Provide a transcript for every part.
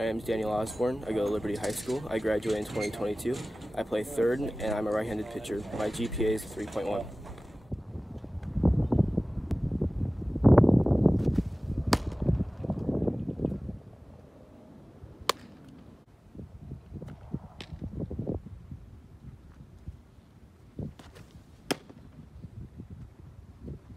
My name is Daniel Osborn. I go to Liberty High School. I graduate in 2022. I play third, and I'm a right-handed pitcher. My GPA is 3.1.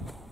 Change.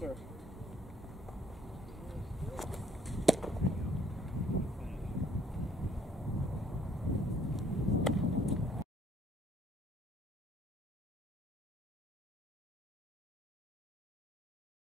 Sir.